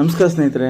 ನಮಸ್ಕಾರ ಸ್ನೇಹಿತರೆ,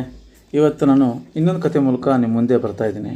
ಇವತ್ತು ನಾನು ಇನ್ನೊಂದು ಕತೆ ಮೂಲಕ ನಿಮ್ಮ ಮುಂದೆ ಬರ್ತಾ ಇದ್ದೀನಿ.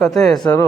ಕತೆ ಹೆಸರು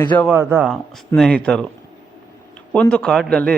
ನಿಜವಾದ ಸ್ನೇಹಿತರು. ಒಂದು ಕಾಡಿನಲ್ಲಿ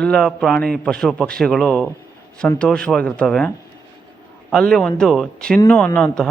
ಎಲ್ಲ ಪ್ರಾಣಿ, ಪಶು, ಪಕ್ಷಿಗಳು ಸಂತೋಷವಾಗಿರ್ತವೆ. ಅಲ್ಲಿ ಒಂದು ಚಿನ್ನು ಅನ್ನೋಂತಹ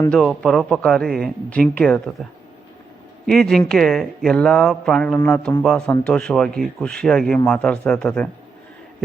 ಒಂದು ಪರೋಪಕಾರಿ ಜಿಂಕೆ ಇರ್ತದೆ. ಈ ಜಿಂಕೆ ಎಲ್ಲ ಪ್ರಾಣಿಗಳನ್ನು ತುಂಬ ಸಂತೋಷವಾಗಿ, ಖುಷಿಯಾಗಿ ಮಾತಾಡಿಸ್ತಾ ಇರ್ತದೆ.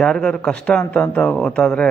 ಯಾರಿಗಾದ್ರು ಕಷ್ಟ ಅಂತ ಅಂತ ಗೊತ್ತಾದರೆ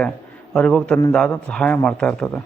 ಅವ್ರಿಗೆ ಹೋಗಿ ತನ್ನಿಂದ ಆದಂಥ ಸಹಾಯ ಮಾಡ್ತಾ ಇರ್ತದೆ.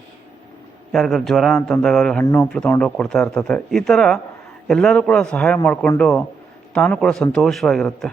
ಯಾರಿಗಾದ್ರು ಜ್ವರ ಅಂತಂದಾಗ ಅವ್ರಿಗೆ ಹಣ್ಣು ಹಂಪಲು ತೊಗೊಂಡೋಗಿ ಕೊಡ್ತಾ ಇರ್ತದೆ. ಈ ಥರ ಎಲ್ಲರೂ ಕೂಡ ಸಹಾಯ ಮಾಡಿಕೊಂಡು ತಾನು ಕೂಡ ಸಂತೋಷವಾಗಿರುತ್ತೆ.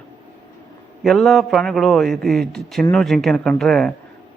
ಎಲ್ಲ ಪ್ರಾಣಿಗಳು ಈ ಚಿನ್ನು ಜಿಂಕೆನ ಕಂಡ್ರೆ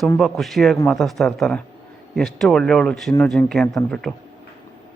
ತುಂಬ ಖುಷಿಯಾಗಿ ಮಾತಾಡ್ತಾ ಇರ್ತಾರೆ. ಎಷ್ಟು ಒಳ್ಳೆಯವಳು ಚಿನ್ನು ಜಿಂಕೆ ಅಂತಂದ್ಬಿಟ್ಟು.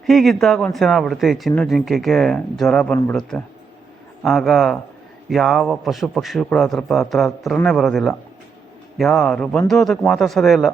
ಹೀಗಿದ್ದಾಗ ಒಂದು ಸಲ ಆಗ್ಬಿಡುತ್ತೆ ಈ ಚಿನ್ನು ಜಿಂಕೆಗೆ ಜ್ವರ ಬಂದುಬಿಡುತ್ತೆ. ಆಗ ಯಾವ ಪಶು ಪಕ್ಷಿಯೂ ಕೂಡ ಅದ್ರ ಹತ್ರ ಹತ್ರನೇ ಬರೋದಿಲ್ಲ. ಯಾರು ಬಂದು ಅದಕ್ಕೆ ಮಾತಾಡ್ಸೋದೇ ಇಲ್ಲ.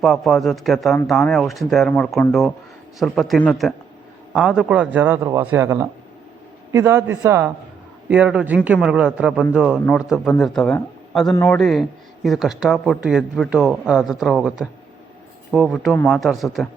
ಪಾಪ ಅದಕ್ಕೆ ತಾನು ತಾನೇ ಔಷಧಿ ತಯಾರು ಮಾಡಿಕೊಂಡು ಸ್ವಲ್ಪ ತಿನ್ನುತ್ತೆ. ಆದರೂ ಕೂಡ ಜರ ಆದರೂ ವಾಸಿ ಆಗೋಲ್ಲ. ಇದಾದ ದಿವಸ ಎರಡು ಜಿಂಕೆ ಮರಗಳು ಹತ್ರ ಬಂದು ನೋಡ್ತಾ ಬಂದಿರ್ತವೆ. ಅದನ್ನು ನೋಡಿ ಇದು ಕಷ್ಟಪಟ್ಟು ಎದ್ಬಿಟ್ಟು ಹತ್ರ ಹೋಗುತ್ತೆ. ಹೋಗ್ಬಿಟ್ಟು ಮಾತಾಡ್ಸುತ್ತೆ.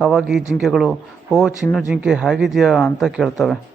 ಆವಾಗ ಈ ಜಿಂಕೆಗಳು, ಓ, ಚಿನ್ನು ಜಿಂಕೆ ಹೇಗಿದೆಯಾ? ಅಂತ ಕೇಳ್ತವೆ.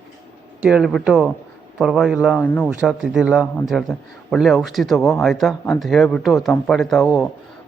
ಕೇಳಿಬಿಟ್ಟು ಪರವಾಗಿಲ್ಲ, ಇನ್ನೂ ಹುಷಾರ್ತಿದ್ದಿಲ್ಲ ಅಂತ ಹೇಳ್ತಾನೆ ಒಳ್ಳೆ ಔಷಧಿ ತಗೋ, ಆಯಿತಾ? ಅಂತ ಹೇಳಿಬಿಟ್ಟು ತಂಪಾಡಿ ತಾವು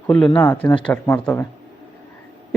ಹುಲ್ಲನ್ನು ತಿನ್ನೋ ಸ್ಟಾರ್ಟ್ ಮಾಡ್ತವೆ.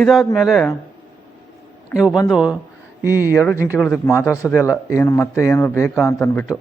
ಇದಾದ ಮೇಲೆ ಇವು ಬಂದು ಈ ಎರಡು ಜಿಂಕೆಗಳು ಇದಕ್ಕೆ ಮಾತಾಡ್ಸೋದೇ ಇಲ್ಲ ಏನು ಮತ್ತೆ ಏನಾದ್ರು ಬೇಕಾ ಅಂತನ್ಬಿಟ್ಟು.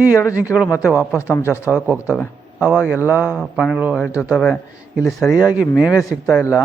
ಈ ಎರಡು ಜಿಂಕೆಗಳು ಮತ್ತೆ ವಾಪಸ್ ತಮ್ಮ ಜ ಸ್ಥಳಕ್ಕೆ ಹೋಗ್ತವೆ. ಆವಾಗ ಎಲ್ಲ ಪ್ರಾಣಿಗಳು ಹೇಳ್ತಿರ್ತವೆ, ಇಲ್ಲಿ ಸರಿಯಾಗಿ ಮೇವೇ ಸಿಗ್ತಾ ಇಲ್ಲ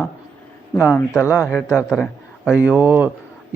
ಅಂತೆಲ್ಲ ಹೇಳ್ತಾ ಇರ್ತಾರೆ. ಅಯ್ಯೋ,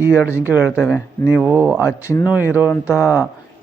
ಈ ಎರಡು ಜಿಂಕೆಗಳು ಹೇಳ್ತವೆ, ನೀವು ಆ ಚಿನ್ನು ಇರೋವಂತಹ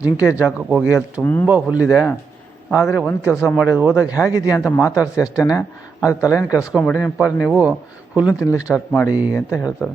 ಜಿಂಕೆ ಜಾಗಕ್ಕೆ ಹೋಗಿ ಅಲ್ಲಿ ತುಂಬ ಹುಲ್ಲಿದೆ. ಆದರೆ ಒಂದು ಕೆಲಸ ಮಾಡಿ ಹೋದಾಗ ಹೇಗಿದೆಯಾ ಅಂತ ಮಾತಾಡಿಸಿ ಅಷ್ಟೇ ಅದು ತಲೆಯನ್ನು ಕೆಡಿಸ್ಕೊಂಬೇಡಿ ನಿಮ್ಮ ಪಾಡು ನೀವು ಹುಲ್ಲನ್ನು ತಿನ್ಲಿಕ್ಕೆ ಸ್ಟಾರ್ಟ್ ಮಾಡಿ ಅಂತ ಹೇಳ್ತವೆ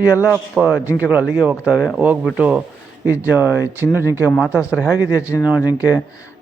ಈ ಎಲ್ಲ ಪ ಜಿಂಕೆಗಳು ಅಲ್ಲಿಗೆ ಹೋಗ್ತವೆ. ಹೋಗ್ಬಿಟ್ಟು ಈ ಜ ಚಿನ್ನು ಜಿಂಕೆ ಮಾತಾಡ್ತಾರೆ ಹೇಗಿದೆಯಾ ಚಿನ್ನು ಜಿಂಕೆ?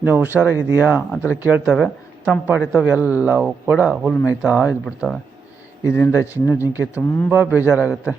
ನೀವು ಹುಷಾರಾಗಿದೆಯಾ ಅಂತೆಲ್ಲ ಕೇಳ್ತವೆ. ತಂಪಾಡಿತವೆ, ಎಲ್ಲವೂ ಕೂಡ ಹುಲ್ಲು ಮೇಯ್ತಾ ಇದ್ಬಿಡ್ತವೆ. ಇದರಿಂದ ಚಿನ್ನು ಜಿಂಕೆ ತುಂಬ ಬೇಜಾರಾಗುತ್ತೆ.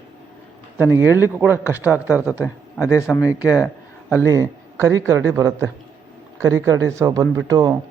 ತನಗೆ ಹೇಳಲಿಕ್ಕೂ ಕೂಡ ಕಷ್ಟ ಆಗ್ತಾ ಇರ್ತತೆ. ಅದೇ ಸಮಯಕ್ಕೆ ಅಲ್ಲಿ ಕರಿ ಕರಡಿ ಬರುತ್ತೆ. ಕರಿ ಕರಡಿ ಸೊ ಬಂದುಬಿಟ್ಟು,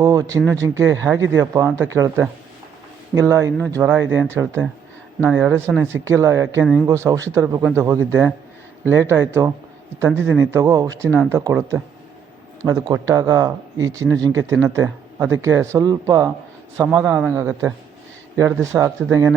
ಓ, ಚಿನ್ನು ಜಿಂಕೆ ಹೇಗಿದೆಯಪ್ಪ? ಅಂತ ಕೇಳುತ್ತೆ. ಇಲ್ಲ, ಇನ್ನೂ ಜ್ವರ ಇದೆ ಅಂತ ಹೇಳ್ತೆ ನಾನು ಎರಡು ದಿವಸ ನಂಗೆ ಸಿಕ್ಕಿಲ್ಲ, ಯಾಕೆ ನಿನಗೋಸ್ ಔಷಧಿ ತರಬೇಕು ಅಂತ ಹೋಗಿದ್ದೆ. ಲೇಟ್ ಆಯಿತು. ತಂದಿದ್ದೀನಿ, ತಗೋ ಔಷಧಿನ ಅಂತ ಕೊಡುತ್ತೆ. ಅದು ಕೊಟ್ಟಾಗ ಈ ಚಿನ್ನು ಜಿಂಕೆ ತಿನ್ನುತ್ತೆ. ಅದಕ್ಕೆ ಸ್ವಲ್ಪ ಸಮಾಧಾನ ಆದಂಗೆ ಆಗುತ್ತೆ ಎರಡು ದಿವಸ ಆಗ್ತಿದ್ದಂಗೆ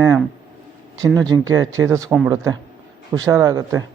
ಚಿನ್ನು ಜಿಂಕೆ ಚೇತರಿಸ್ಕೊಂಡ್ಬಿಡುತ್ತೆ ಹುಷಾರಾಗುತ್ತೆ.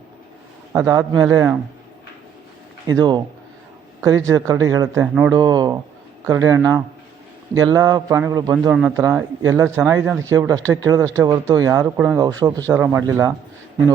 ಅದಾದಮೇಲೆ ಇದು ಕರಿ ಕರಡಿ ಹೇಳುತ್ತೆ. ನೋಡು ಕರಡಿ ಅಣ್ಣ, ಎಲ್ಲ ಪ್ರಾಣಿಗಳು ಬಂದು ನನ್ನ ಹತ್ರ, ಎಲ್ಲ ಚೆನ್ನಾಗಿದೆ ಅಂತ ಕೇಳ್ಬಿಟ್ಟು ಅಷ್ಟೇ ಕೇಳಿದ್ರೆ ಅಷ್ಟೇ ಹೊರತು ಯಾರೂ ಕೂಡ ನನಗೆ ಔಷಧೋಪಚಾರ ಮಾಡಲಿಲ್ಲ. ನೀನು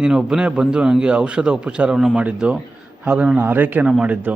ನೀನು ಒಬ್ಬನೇ ಬಂದು ನನಗೆ ಔಷಧ ಉಪಚಾರವನ್ನು ಮಾಡಿದ್ದು, ಹಾಗೂ ನನ್ನ ಆರೈಕೆಯನ್ನು ಮಾಡಿದ್ದು.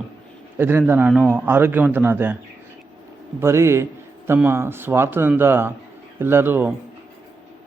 ಇದರಿಂದ ನಾನು ಆರೋಗ್ಯವಂತನಾದೆ. ಬರೀ ತಮ್ಮ ಸ್ವಾರ್ಥದಿಂದ ಎಲ್ಲರೂ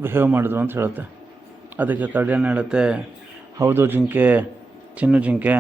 ಬಿಹೇವ್ ಮಾಡಿದ್ರು ಅಂತ ಹೇಳುತ್ತೆ. ಅದಕ್ಕೆ ಕರಡಿಯನ್ನು ಹೇಳುತ್ತೆ, ಹೌದು ಜಿಂಕೆ, ಚಿನ್ನು ಜಿಂಕೆ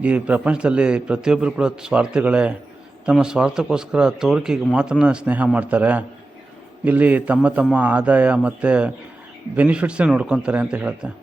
ಈ ಪ್ರಪಂಚದಲ್ಲಿ ಪ್ರತಿಯೊಬ್ಬರು ಕೂಡ ಸ್ವಾರ್ಥಿಗಳೇ. ತಮ್ಮ ಸ್ವಾರ್ಥಕ್ಕೋಸ್ಕರ ತೋರಿಕೆಗೆ ಮಾತ್ರ ಸ್ನೇಹ ಮಾಡ್ತಾರೆ. ಇಲ್ಲಿ ತಮ್ಮ ತಮ್ಮ ಆದಾಯ ಮತ್ತು ಬೆನಿಫಿಟ್ಸೇ ನೋಡ್ಕೊತಾರೆ ಅಂತ ಹೇಳುತ್ತೆ.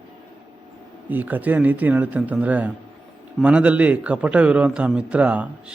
ಈ ಕಥೆಯ ನೀತಿ ಏನು ಹೇಳುತ್ತೆ ಅಂತಂದರೆ, ಮನದಲ್ಲಿ ಕಪಟವಿರುವಂತಹ ಮಿತ್ರ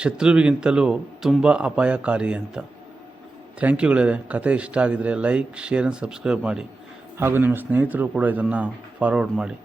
ಶತ್ರುವಿಗಿಂತಲೂ ತುಂಬ ಅಪಾಯಕಾರಿ ಅಂತ. ಥ್ಯಾಂಕ್ ಯುಗಳೇ ಕತೆ ಇಷ್ಟ ಆಗಿದರೆ ಲೈಕ್ ಶೇರ್ ಆ್ಯಂಡ್ ಸಬ್ಸ್ಕ್ರೈಬ್ ಮಾಡಿ. ಹಾಗೂ ನಿಮ್ಮ ಸ್ನೇಹಿತರು ಕೂಡ ಇದನ್ನು ಫಾರ್ವರ್ಡ್ ಮಾಡಿ.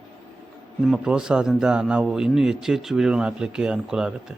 ನಿಮ್ಮ ಪ್ರೋತ್ಸಾಹದಿಂದ ನಾವು ಇನ್ನೂ ಹೆಚ್ಚು ಹೆಚ್ಚು ವೀಡಿಯೋಗಳನ್ನ ಹಾಕಲಿಕ್ಕೆ ಅನುಕೂಲ ಆಗುತ್ತೆ.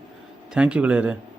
ಥ್ಯಾಂಕ್ ಯು ಗೆಳೆಯರೆ